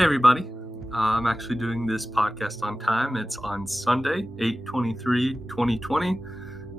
Hey everybody. Uh, I'm actually doing this podcast on time. It's on Sunday, 8-23-2020. Uh,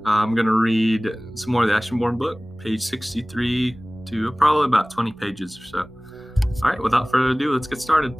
I'm going to read some more of the Ashenborn book, page 63 to probably about 20 pages or so. All right, without further ado, let's get started.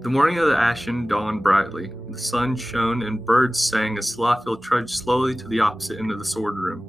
The morning of the Ashen dawned brightly. The sun shone and birds sang as Slothiel trudged slowly to the opposite end of the sword room,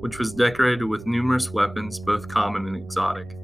which was decorated with numerous weapons, both common and exotic.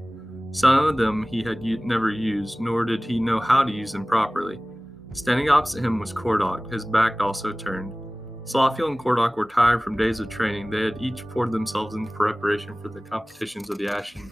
Some of them he had u- never used, nor did he know how to use them properly. Standing opposite him was Cordok, his back also turned. Slothiel and Cordok were tired from days of training. They had each poured themselves into preparation for the competitions of the Ashen.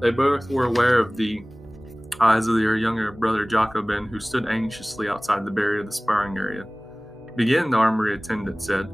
They both were aware of the eyes of their younger brother Jacobin, who stood anxiously outside the barrier of the sparring area. Begin, the armory attendant said.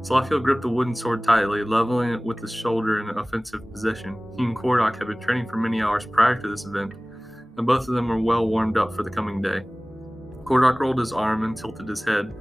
Slothiel gripped the wooden sword tightly, leveling it with his shoulder in an offensive position. He and Cordok had been training for many hours prior to this event, and both of them were well warmed up for the coming day. Cordok rolled his arm and tilted his head.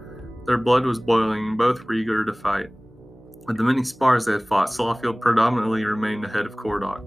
Their blood was boiling, and both were eager to fight. With the many spars they had fought, Slothiel predominantly remained ahead of Cordok.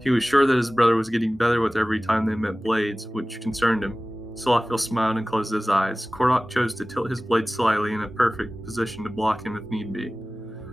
He was sure that his brother was getting better with every time they met blades, which concerned him. Slothiel smiled and closed his eyes. Cordok chose to tilt his blade slightly in a perfect position to block him if need be.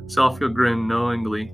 Slothiel grinned knowingly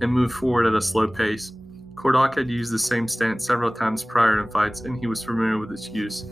and moved forward at a slow pace. Cordok had used the same stance several times prior in fights, and he was familiar with its use.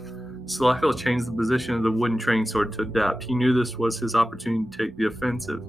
Slothiel changed the position of the wooden training sword to adapt. He knew this was his opportunity to take the offensive.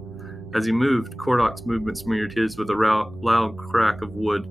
As he moved, Cordok's movements mirrored his with a loud crack of wood.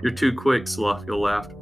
You're too quick, Slothiel laughed.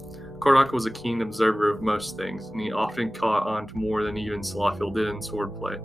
Cordok was a keen observer of most things, and he often caught on to more than even Slothiel did in swordplay,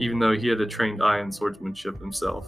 even though he had a trained eye in swordsmanship himself.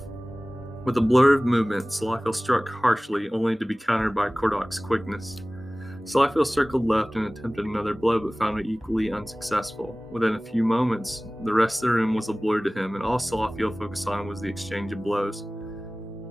With a blur of movement, Slothiel struck harshly, only to be countered by Cordok's quickness. Slothiel circled left and attempted another blow, but found it equally unsuccessful. Within a few moments, the rest of the room was a blur to him, and all Slothiel focused on was the exchange of blows.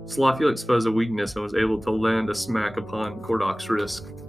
Slothiel exposed a weakness and was able to land a smack upon Cordok's wrist.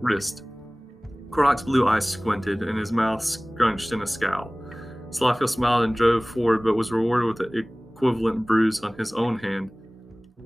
Wrist. Cordok's blue eyes squinted, and his mouth scrunched in a scowl. Slothiel smiled and drove forward, but was rewarded with an equivalent bruise on his own hand.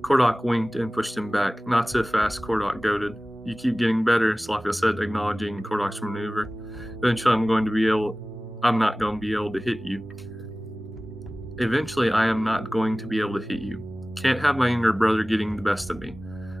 Cordok winked and pushed him back. Not so fast, Cordok goaded. You keep getting better, Slothiel said, acknowledging Cordok's maneuver. Eventually, I'm going to be able. I'm not going to be able to hit you. Eventually, I am not going to be able to hit you. Can't have my younger brother getting the best of me,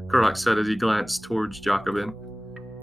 Cordok said as he glanced towards Jacobin.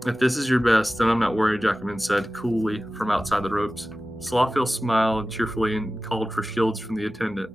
If this is your best, then I'm not worried, Jacobin said coolly from outside the ropes. Slothiel smiled cheerfully and called for shields from the attendant.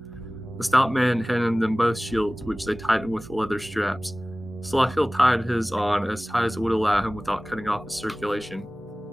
The stout man handed them both shields, which they tightened with leather straps. Slothiel tied his on as tight as it would allow him without cutting off his circulation.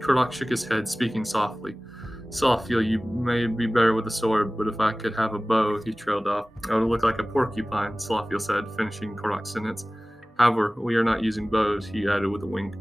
Cordok shook his head, speaking softly. Slothiel, you may be better with a sword, but if I could have a bow, he trailed off. I would look like a porcupine, Slothiel said, finishing Cordok's sentence. However, we are not using bows, he added with a wink.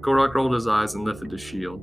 Cordok rolled his eyes and lifted his shield.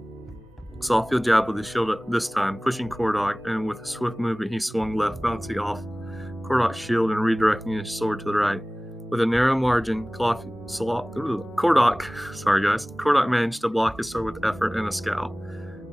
Slothiel jabbed with his shield this time, pushing Cordok, and with a swift movement he swung left, bouncing off Cordok's shield and redirecting his sword to the right. With a narrow margin, Cloth, Cordok, sorry guys, Cordok managed to block his sword with effort and a scowl.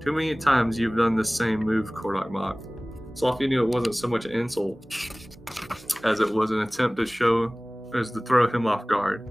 Too many times you've done the same move, Cordok mocked. Slothiel knew it wasn't so much an insult as it was an attempt to show, as to throw him off guard.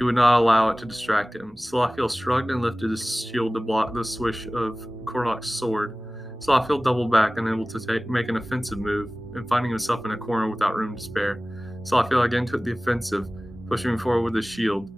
He would not allow it to distract him. Slothiel shrugged and lifted his shield to block the swish of Cordok's sword. Slothiel doubled back, unable to take, make an offensive move, and finding himself in a corner without room to spare. Slothiel again took the offensive, pushing forward with his shield.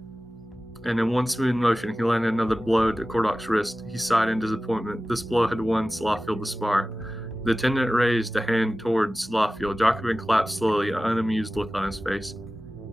And in one smooth motion, he landed another blow to Cordok's wrist. He sighed in disappointment. This blow had won Slothiel the spar. The attendant raised a hand towards Slothiel. Jacobin clapped slowly, an unamused look on his face.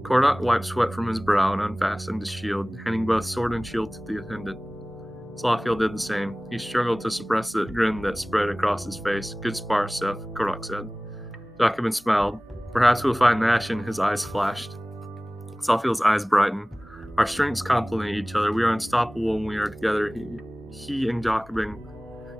Cordok wiped sweat from his brow and unfastened his shield, handing both sword and shield to the attendant. Slothiel did the same. He struggled to suppress the grin that spread across his face. Good spar, Seth, Cordok said. Jacobin smiled. Perhaps we'll find Nash, and his eyes flashed. Slothiel's eyes brightened. Our strengths complement each other. We are unstoppable when we are together. He, he and Jacobin,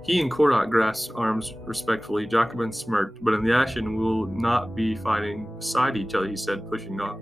he and Cordok grasped arms respectfully. Jacobin smirked, but in the action, we will not be fighting beside each other, he said, pushing off,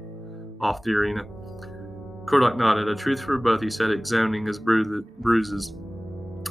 off the arena. Cordok nodded. A truth for both, he said, examining his bru- bruises.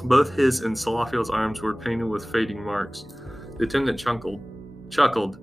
Both his and Slothiel's arms were painted with fading marks. The attendant chuckled. Chuckled.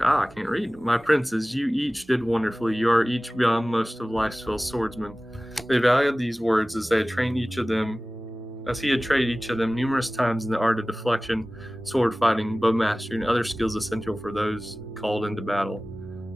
Ah, I can't read. My princes, you each did wonderfully. You are each beyond most of life's swordsmen. They valued these words as they had trained each of them as he had trained each of them numerous times in the art of deflection, sword fighting, bow mastery, and other skills essential for those called into battle.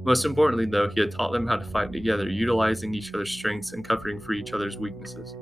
Most importantly, though, he had taught them how to fight together, utilizing each other's strengths and covering for each other's weaknesses.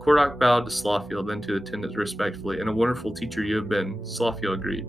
Kordak bowed to Slothiel, then to the attendants respectfully, and a wonderful teacher you have been. Slothiel agreed.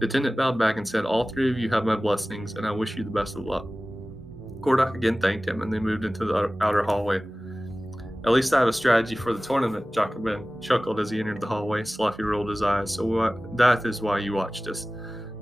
The attendant bowed back and said, All three of you have my blessings, and I wish you the best of luck. Kordak again thanked him, and they moved into the outer hallway. At least I have a strategy for the tournament, Jacobin chuckled as he entered the hallway. Slothiel rolled his eyes. So uh, that is why you watched us.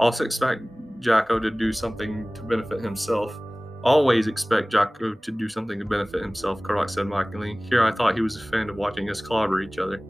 Also expect Jacko to do something to benefit himself. Always expect Jacko to do something to benefit himself, Kordak said mockingly. Here I thought he was a fan of watching us clobber each other.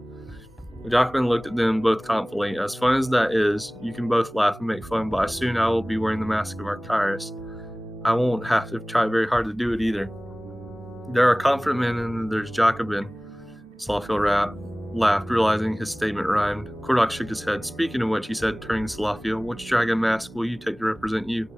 Jacobin looked at them both confidently. As fun as that is, you can both laugh and make fun, but soon I will be wearing the mask of Arcyrus. I won't have to try very hard to do it either. There are confident men and there's Jacobin. Slothiel rap, laughed, realizing his statement rhymed. Kordak shook his head. Speaking of which, he said, turning to Slothiel, which dragon mask will you take to represent you?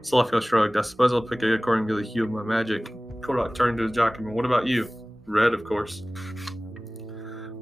Slothiel shrugged. I suppose I'll pick it according to the hue of my magic. Kordak turned to his Jacobin. What about you? Red, of course.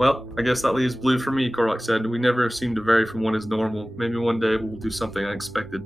Well, I guess that leaves blue for me, Kordak said. We never seem to vary from what is normal. Maybe one day we'll do something unexpected.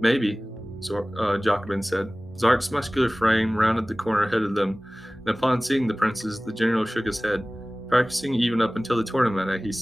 Maybe, so, uh, Jacobin said. Zark's muscular frame rounded the corner ahead of them, and upon seeing the princes, the general shook his head. Practicing even up until the tournament, I, he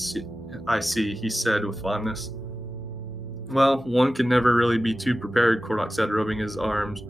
I see, he said with fondness. Well, one can never really be too prepared, Kordak said, rubbing his arms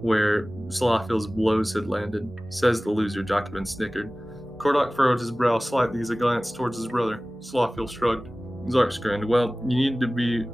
where Slothiel's blows had landed. Says the loser, Jacobin snickered. Kordak furrowed his brow slightly as he glanced towards his brother. Slothiel shrugged. Zark grinned. Well, you need to be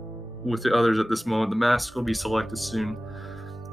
with the others at this moment. The masks will be selected soon.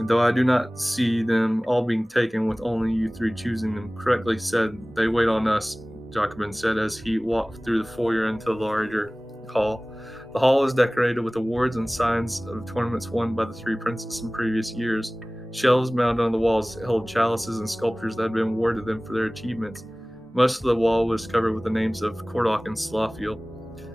Though I do not see them all being taken with only you three choosing them correctly said, they wait on us, Jacobin said as he walked through the foyer into the larger hall. The hall is decorated with awards and signs of tournaments won by the three princes in previous years. Shelves mounted on the walls held chalices and sculptures that had been awarded them for their achievements. Most of the wall was covered with the names of Kordak and Slothiel.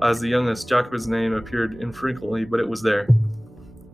As the youngest, Jacobin's name appeared infrequently, but it was there.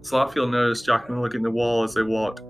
Slothiel noticed Jacobin looking at the wall as they walked.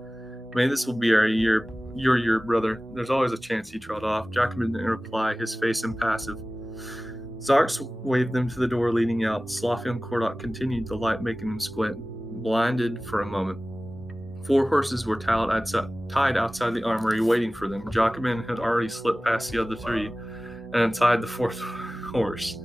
Maybe this will be our year, your brother. There's always a chance he trailed off. Jacobin didn't reply, his face impassive. Zarks waved them to the door leading out. Slothiel and Kordak continued, the light making them squint, blinded for a moment. Four horses were tied outside the armory, waiting for them. Jacobin had already slipped past the other three and untied the fourth horse.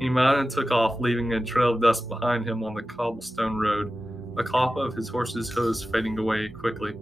He mounted and took off, leaving a trail of dust behind him on the cobblestone road, the clap of his horse's hooves fading away quickly.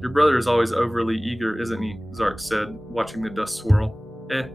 Your brother is always overly eager, isn't he? Zark said, watching the dust swirl. Eh,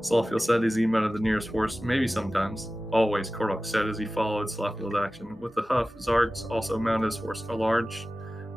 Slothiel said as he mounted the nearest horse. Maybe sometimes. Always, Kordak said as he followed Slothiel's action. With a huff, Zark also mounted his horse, a large,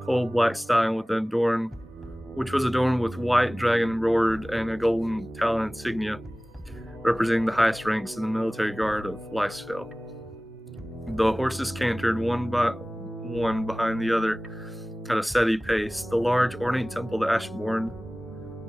coal black stallion with an adorn, which was adorned with white dragon embroidered and a golden talon insignia, representing the highest ranks in the military guard of Lysfell. The horses cantered one by one behind the other at a steady pace. The large, ornate temple of Ashenborn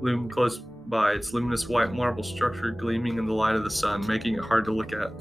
loomed close by, its luminous white marble structure gleaming in the light of the sun, making it hard to look at.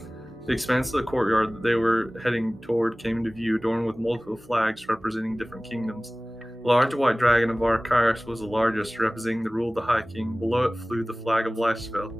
The expanse of the courtyard that they were heading toward came into view, adorned with multiple flags representing different kingdoms. The large white dragon of Arcyrus was the largest, representing the rule of the High King. Below it flew the flag of Lysfell,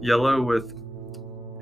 yellow with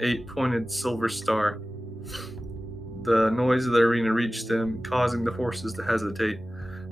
eight pointed silver star. The noise of the arena reached them, causing the horses to hesitate.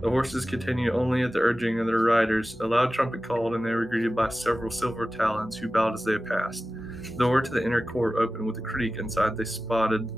The horses continued only at the urging of their riders. A loud trumpet called, and they were greeted by several silver talons who bowed as they passed. The door to the inner court opened with a creak. Inside, they spotted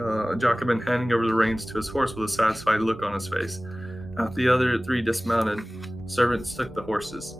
uh, Jacobin handing over the reins to his horse with a satisfied look on his face. The other three dismounted, servants took the horses.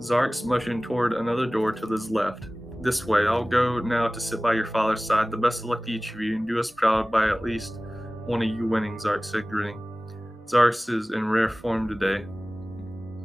Zarks motioned toward another door to his left. This way, I'll go now to sit by your father's side. The best of luck to each of you, and do us proud by at least one of you winning, Zark said, grinning. Zarks is in rare form today.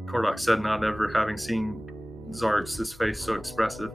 Kordak said, not ever having seen Zarks, his face so expressive.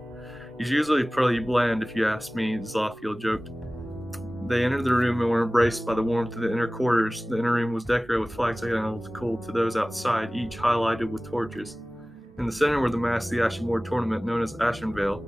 He's usually pretty bland, if you ask me, Slothiel joked. They entered the room and were embraced by the warmth of the inner quarters. The inner room was decorated with flags cool to those outside, each highlighted with torches. In the center were the mask of the Ashenmore tournament, known as Ashenvale,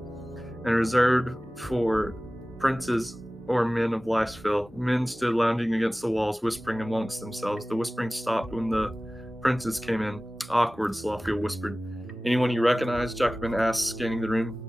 and reserved for princes or men of Lysfell. Men stood lounging against the walls, whispering amongst themselves. The whispering stopped when the princes came in. Awkward, Slothiel whispered. Anyone you recognize? Jacobin asked, scanning the room.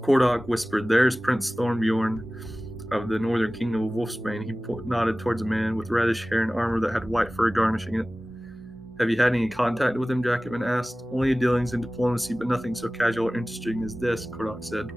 Kordok whispered, There's Prince Thornbjorn of the northern kingdom of Wolfsbane. He nodded towards a man with reddish hair and armor that had white fur garnishing it. Have you had any contact with him? Jacobin asked. Only dealings in diplomacy, but nothing so casual or interesting as this, Kordok said.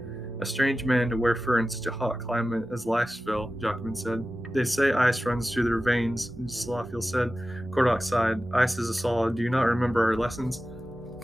A strange man to wear fur in such a hot climate as Lysfell, Jacobin said. They say ice runs through their veins, Slothiel said. Kordok sighed. Ice is a solid. Do you not remember our lessons?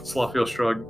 Slothiel shrugged.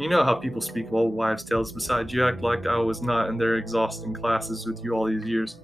You know how people speak of old wives' tales. Besides, you act like I was not in their exhausting classes with you all these years.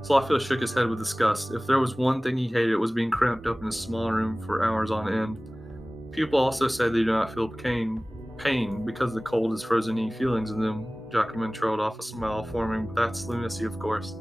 Slothiel shook his head with disgust. If there was one thing he hated, it was being cramped up in a small room for hours on end. People also say they do not feel pain, pain because the cold has frozen any feelings in them. Jacobin trailed off a smile, forming, but that's lunacy, of course.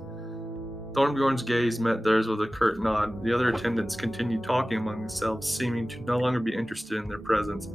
Thornbjorn's gaze met theirs with a curt nod. The other attendants continued talking among themselves, seeming to no longer be interested in their presence.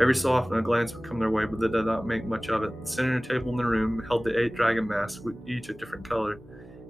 Every so often a glance would come their way, but they did not make much of it. The center table in the room held the eight dragon masks, each a different color.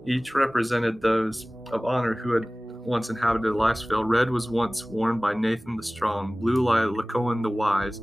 Each represented those of honor who had once inhabited Lysfell. Red was once worn by Nathan the Strong, blue by Lacoin the Wise,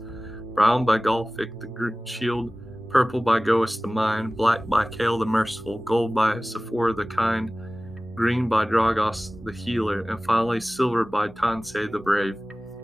brown by Golfic the Shield, purple by Goas the Mind, black by Kale the Merciful, gold by Sephora the Kind, green by Dragos the Healer, and finally silver by Tansei the Brave.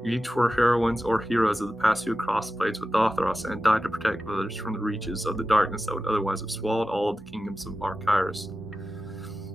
Each were heroines or heroes of the past who crossed blades with Dothros and died to protect others from the reaches of the darkness that would otherwise have swallowed all of the kingdoms of Arcyrus.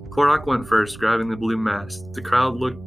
Kordok went first, grabbing the blue mask. The crowd looked,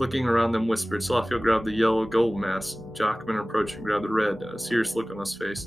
looking around them whispered. Slothiel grabbed the yellow gold mask. Jockman approached and grabbed the red, a serious look on his face.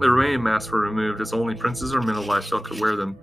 The remaining masks were removed, as only princes or men of Lysfell could wear them.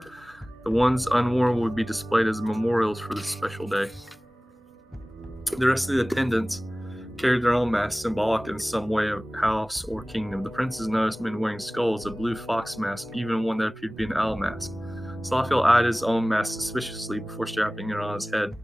The ones unworn would be displayed as memorials for this special day. The rest of the attendants carried their own masks, symbolic in some way of house or kingdom. The princes noticed men wearing skulls, a blue fox mask, even one that appeared to be an owl mask. Slothiel eyed his own mask suspiciously before strapping it on his head.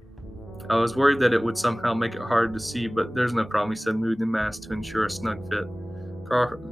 I was worried that it would somehow make it hard to see, but there's no problem, he said, moving the mask to ensure a snug fit.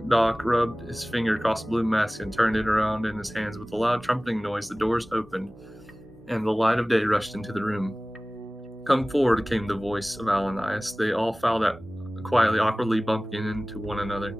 Doc rubbed his finger across the blue mask and turned it around in his hands. With a loud trumpeting noise, the doors opened, and the light of day rushed into the room. Come forward, came the voice of Alanias. They all filed out quietly, awkwardly bumping into one another.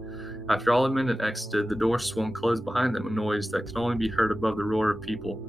After all had been exited, the door swung closed behind them, a noise that could only be heard above the roar of people.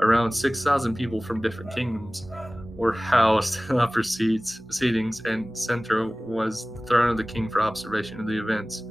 Around 6,000 people from different kingdoms were housed upper seats, seatings, and center was the throne of the king for observation of the events.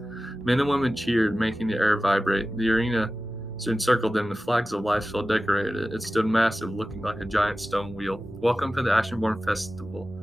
Men and women cheered, making the air vibrate. The arena soon circled them, the flags of Lysfell decorated it. It stood massive, looking like a giant stone wheel. Welcome to the Ashenborn Festival.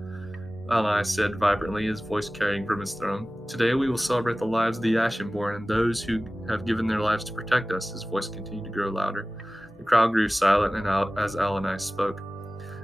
Alai said vibrantly, his voice carrying from his throne. Today we will celebrate the lives of the Ashenborn and those who have given their lives to protect us. His voice continued to grow louder. The crowd grew silent and out as Alanai spoke.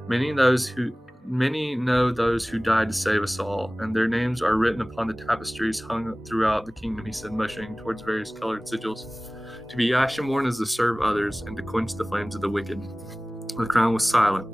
Many those who many know those who died to save us all, and their names are written upon the tapestries hung throughout the kingdom, he said, motioning towards various colored sigils. To be Ashenborn is to serve others and to quench the flames of the wicked. The crown was silent.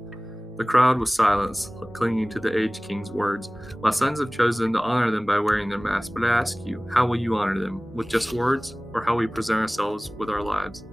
The crowd was silent, clinging to the aged king's words. My sons have chosen to honor them by wearing their masks, but I ask you, how will you honor them? With just words, or how we present ourselves with our lives?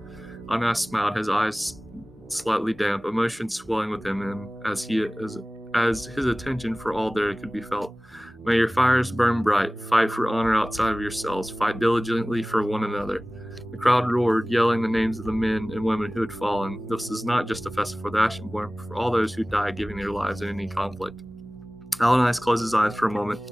Anas smiled, his eyes slightly damp, emotion swelling within him as he as, as his attention for all there could be felt. May your fires burn bright. Fight for honor outside of yourselves. Fight diligently for one another. The crowd roared, yelling the names of the men and women who had fallen. This is not just a festival for the Ashenborn, but for all those who died giving their lives in any conflict. Alanice closed his eyes for a moment.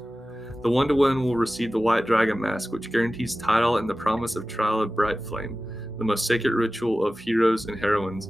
The one to win will receive the white dragon mask, which guarantees title and the promise of trial of bright flame, the most sacred ritual of heroes and heroines.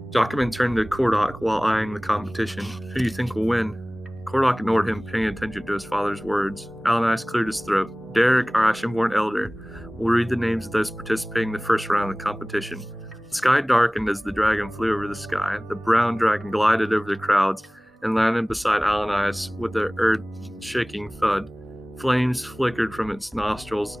Jacobin turned to Kordok while eyeing the competition. Who do you think will win? Kordok ignored him, paying attention to his father's words. Alanice cleared his throat. Derek, our Ashenborn elder, We'll read the names of those participating in the first round of the competition. The sky darkened as the dragon flew over the sky. The brown dragon glided over the crowds and landed beside Alanias with an earth-shaking thud. Flames flickered from its nostrils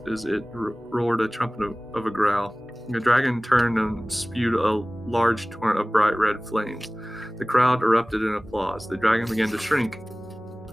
as it roared a trumpet of, of a growl. The dragon turned and spewed a large torrent of bright red flames. The crowd erupted in applause. The dragon began to shrink,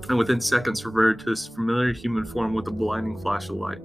and within seconds reverted to his familiar human form with a blinding flash of light.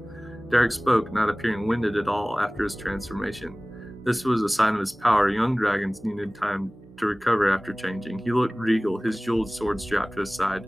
Derek spoke, not appearing winded at all after his transformation. This was a sign of his power. Young dragons needed time to recover after changing. He looked regal, his jeweled sword strapped to his side.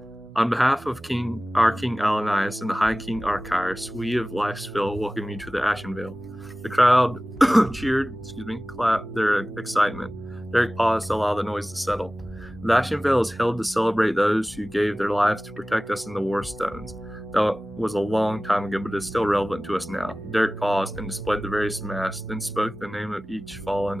On behalf of King our King Alanias and the High King Archias, we of Lifesville welcome you to the Ashen. The crowd cheered, excuse me, clapped their excitement. Derek paused to allow the noise to settle. The Ashen is held to celebrate those who gave their lives to protect us in the war stones. That was a long time ago, but is still relevant to us now. Derek paused and displayed the various masks, then spoke the name of each fallen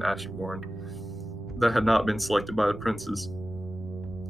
Ashenborn that had not been selected by the princes.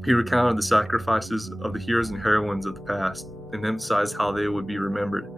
He recounted the sacrifices of the heroes and heroines of the past and emphasized how they would be remembered.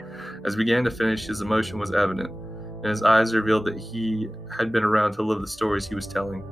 As he began to finish, his emotion was evident, and his eyes revealed that he had been around to live the stories he was telling.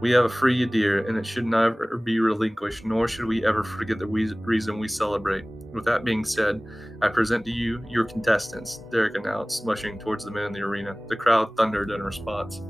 We have a free Yadir, and it should never be relinquished, nor should we ever forget the reason we celebrate. With that being said, I present to you your contestants, Derek announced, mushing towards the men in the arena. The crowd thundered in response.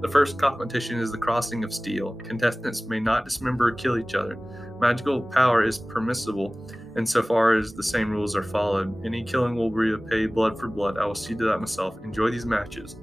The first competition is the crossing of steel. Contestants may not dismember or kill each other. Magical power is permissible insofar as the same rules are followed. Any killing will repay blood for blood. I will see to that myself. Enjoy these matches.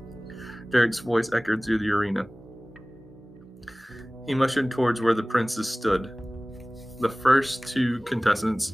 Derek's voice echoed through the arena. He motioned towards where the princes stood. The first two contestants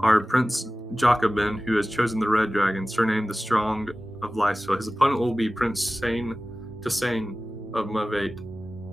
are Prince Jacobin, who has chosen the Red Dragon, surnamed the Strong of Lysville. His opponent will be Prince Sane Tasane of Mavate,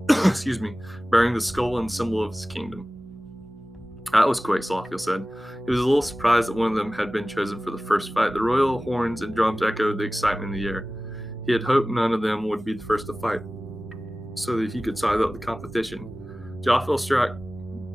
excuse me, bearing the skull and symbol of his kingdom. That was quick, Slothiel said. He was a little surprised that one of them had been chosen for the first fight. The royal horns and drums echoed the excitement in the air. He had hoped none of them would be the first to fight, so that he could size up the competition. Joffel struck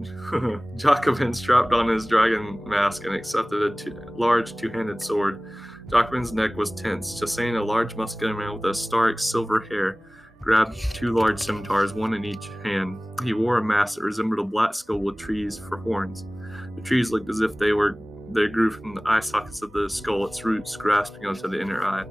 Jacobin strapped on his dragon mask and accepted a two, large two-handed sword. Jacobin's neck was tense. Chassain, a large muscular man with a stark silver hair, grabbed two large scimitars, one in each hand. He wore a mask that resembled a black skull with trees for horns. The trees looked as if they were they grew from the eye sockets of the skull, its roots grasping onto the inner eye.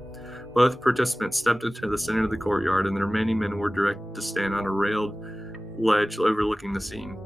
Both participants stepped into the center of the courtyard, and the remaining men were directed to stand on a railed ledge overlooking the scene.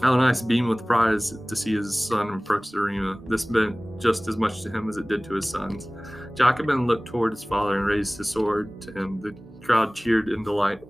Alanias beamed with pride to see his son approach the arena. This meant just as much to him as it did to his sons. Jacobin looked toward his father and raised his sword to him. The crowd cheered in delight.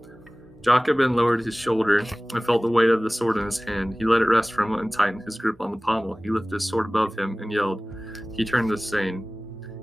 Jacobin lowered his shoulder and felt the weight of the sword in his hand. He let it rest for a moment and tightened his grip on the pommel. He lifted his sword above him and yelled. He turned to Sane.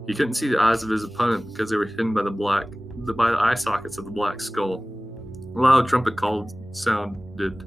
He couldn't see the eyes of his opponent because they were hidden by the black, the, by the eye sockets of the black skull. A loud trumpet call sounded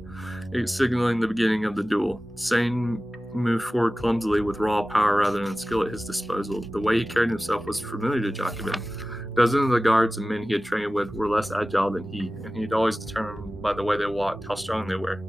signaling the beginning of the duel. Sane moved forward clumsily with raw power rather than skill at his disposal. The way he carried himself was familiar to Jacobin. Dozens of the guards and men he had trained with were less agile than he, and he had always determined by the way they walked how strong they were.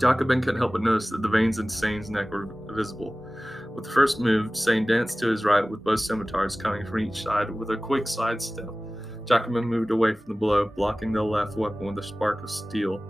Jacobin couldn't help but notice that the veins in Sane's neck were visible. With the first move, Sane danced to his right with both scimitars coming from each side with a quick sidestep. Jacobin moved away from the blow, blocking the left weapon with a spark of steel.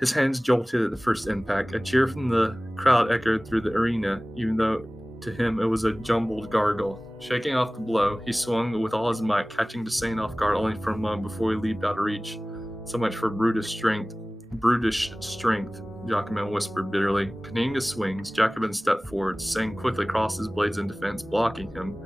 His hands jolted at the first impact. A cheer from the crowd echoed through the arena, even though to him it was a jumbled gargle. Shaking off the blow, he swung with all his might, catching Desane off guard only for a moment before he leaped out of reach. So much for brutish strength. Brutish strength, Jacobin whispered bitterly. Continuing his swings, Jacobin stepped forward, Sane quickly crossed his blades in defense, blocking him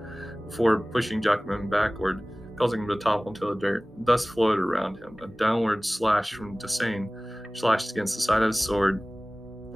before pushing Jacobin backward, causing him to topple into the dirt. Dust flowed around him. A downward slash from Desane slashed against the side of his sword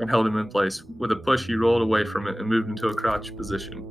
and held him in place. With a push, he rolled away from it and moved into a crouch position.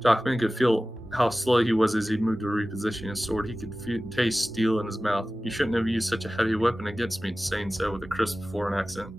Jockman could feel how slow he was as he moved to reposition his sword. He could feel, taste steel in his mouth. You shouldn't have used such a heavy weapon against me, Sane said with a crisp foreign accent.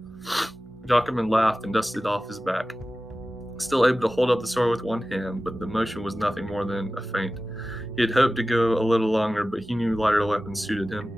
Jockman laughed and dusted off his back. Still able to hold up the sword with one hand, but the motion was nothing more than a feint. He had hoped to go a little longer, but he knew lighter weapons suited him.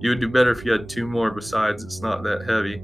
You would do better if you had two more. Besides, it's not that heavy.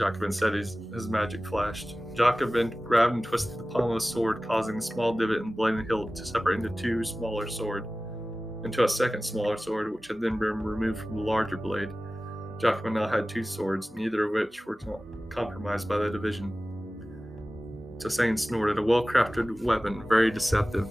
Jacobin said his, his magic flashed. Jacobin grabbed and twisted the pommel of his sword, causing a small divot in the blade and hilt to separate into two smaller sword, into a second smaller sword, which had then been removed from the larger blade. Jacobin now had two swords, neither of which were compromised by the division. Tassain snorted, a well-crafted weapon, very deceptive.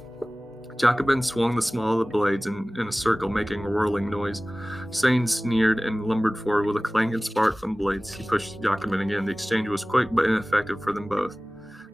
Jacobin swung the small of the blades in, in a circle, making a whirling noise. Sane sneered and lumbered forward with a clang and spark from blades. He pushed Jacobin again. The exchange was quick but ineffective for them both.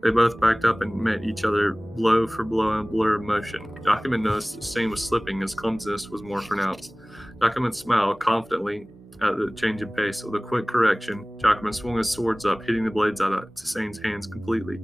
They both backed up and met each other blow for blow in a blur of motion. Jacobin noticed that Sane was slipping, his clumsiness was more pronounced. Jacobin smiled confidently at the change in pace. With a quick correction, Jacobin swung his swords up, hitting the blades out of Tassane's hands completely.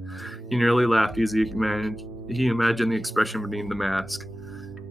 He nearly laughed as he imagined, he imagined the expression beneath the mask.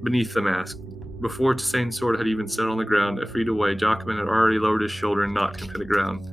Beneath the mask. Before Tassane's sword had even set on the ground, a feet away, Jacobin had already lowered his shoulder and knocked him to the ground.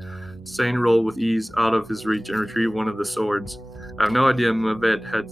Tassane rolled with ease out of his reach and retrieved one of the swords. I have no idea Mavet had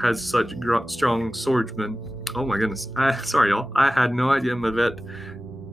has such gr- strong swordsmen. Oh my goodness. I, sorry, y'all. I had no idea Mavet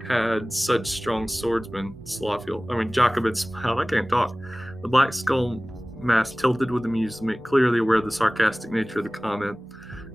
had such strong swordsmen. Slothiel. I mean, Jacobin smiled. I can't talk. The black skull mask tilted with amusement, clearly aware of the sarcastic nature of the comment.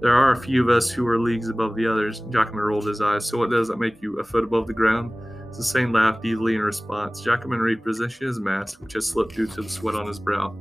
There are a few of us who are leagues above the others. Jacobin rolled his eyes. So what does that make you? A foot above the ground? Tasane laughed easily in response. Jacobin repositioned his mask, which had slipped due to the sweat on his brow.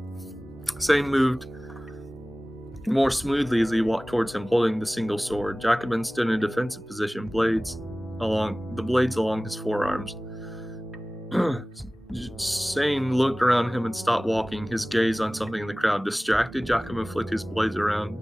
Tasane moved more smoothly as he walked towards him, holding the single sword. Jacobin stood in a defensive position, blades along the blades along his forearms. Sane looked around him and stopped walking, his gaze on something in the crowd. Distracted, Jacobin flicked his blades around.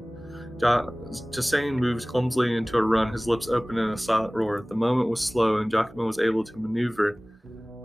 Tasane moved clumsily into a run, his lips open in a silent roar. The moment was slow, and Jacobin was able to maneuver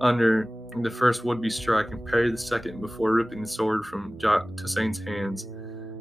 under the first would-be strike and parry the second before ripping the sword from Tasane's hands,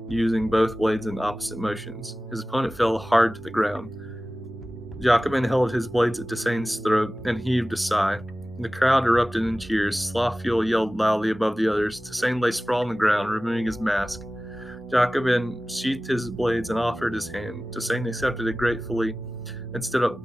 using both blades in opposite motions. His opponent fell hard to the ground. Jacobin held his blades at Tasane's throat and heaved a sigh. The crowd erupted in cheers. Slothiel yelled loudly above the others. Tasane lay sprawled on the ground, removing his mask. Jacobin sheathed his blades and offered his hand. Tasane accepted it gratefully and stood up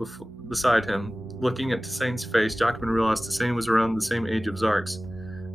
beside him. Looking at Tasane's face, Jacobin realized Tasane was around the same age of Zarks.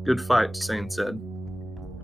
Good fight, Tasane said.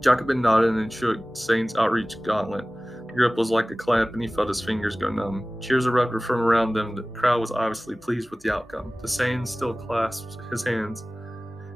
Jacobin nodded and shook Tasane's outreach gauntlet. Grip was like a clamp, and he felt his fingers go numb. Cheers erupted from around them. The crowd was obviously pleased with the outcome. Tasane still clasped his hands,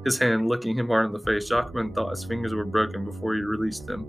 his hand, looking him hard in the face. Jacobin thought his fingers were broken before he released them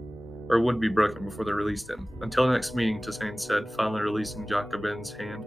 or would be broken before they released him. Until next meeting, Tasane said, finally releasing Jacobin's hand.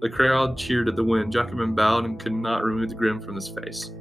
The crowd cheered at the win. Jacobin bowed and could not remove the grin from his face.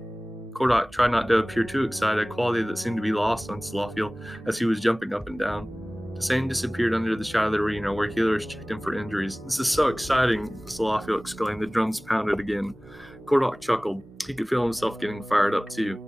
Kodak tried not to appear too excited, a quality that seemed to be lost on Slothiel as he was jumping up and down. Tasane disappeared under the shadow of the arena where healers checked him for injuries. This is so exciting, Slothiel exclaimed. The drums pounded again. Kordak chuckled. He could feel himself getting fired up too.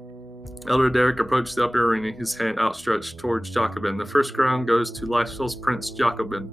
Elder Derek approached the upper arena, his hand outstretched towards Jacobin. The first crown goes to Lifesteel's Prince Jacobin.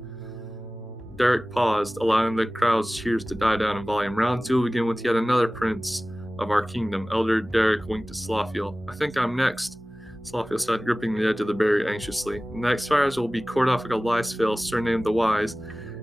Derek paused, allowing the crowd's cheers to die down in volume. Round two will begin with yet another prince of our kingdom. Elder Derek winked to Slothiel. I think I'm next, Slothiel said, gripping the edge of the barrier anxiously. Next fires will be Cordaffic of Lysvale, surnamed the Wise,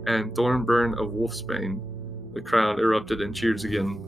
and Thornbjorn of Wolfsbane. The crowd erupted in cheers again.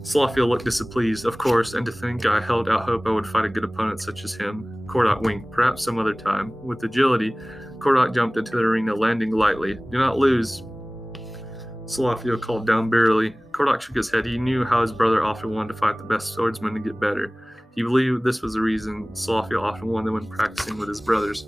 Slothiel looked displeased, of course, and to think I held out hope I would fight a good opponent such as him. Kordak winked, perhaps some other time. With agility, Kordak jumped into the arena, landing lightly. Do not lose, Slothiel called down bitterly. Kordak shook his head. He knew how his brother often wanted to fight the best swordsman to get better. He believed this was the reason Slothiel often won them when practicing with his brothers.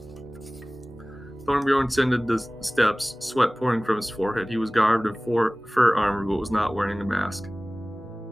Thornbjorn ascended the steps, sweat pouring from his forehead. He was garbed in fur armor but was not wearing a mask.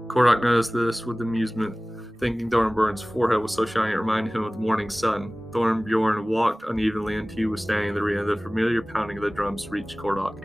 Kordak noticed this with amusement, thinking Thornbjorn's forehead was so shiny it reminded him of the morning sun. Thornbjorn walked unevenly until he was standing in the arena. The familiar pounding of the drums reached Kordak.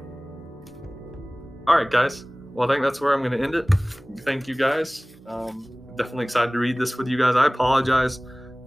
All right, guys. Well, I think that's where I'm going to end it. Thank you, guys. Um, definitely excited to read this with you guys. I apologize.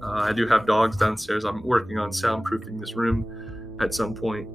Uh, I do have dogs downstairs. I'm working on soundproofing this room at some point.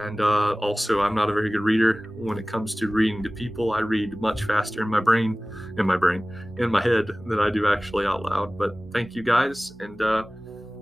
And uh, also, I'm not a very good reader when it comes to reading to people. I read much faster in my brain, in my brain, in my head than I do actually out loud. But thank you guys, and uh,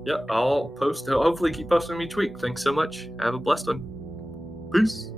yeah, I'll post. Hopefully, keep posting them each week. Thanks so much. Have a blessed one. Peace.